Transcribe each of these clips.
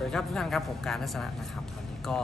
สวัสดีครับทุกท่านครับผมการทัศนะนะครับวันนี้ก็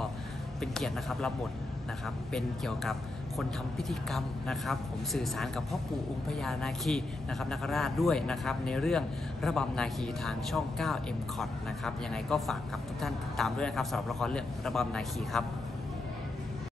เป็นเกียรตินะครับรับบทนะครับเป็นเกี่ยวกับคนทำพิธีกรรมนะครับ ผมสื่อสารกับพ่อปู่องค์พญานาคีนะครับนาคราชด้วยนะครับในเรื่องระบำนาคีทางช่อง 9 m c o t นะครับยังไงก็ฝากกับทุกท่านติดตามด้วยนะครับสำหรับละครเรื่องระบำนาคีครับ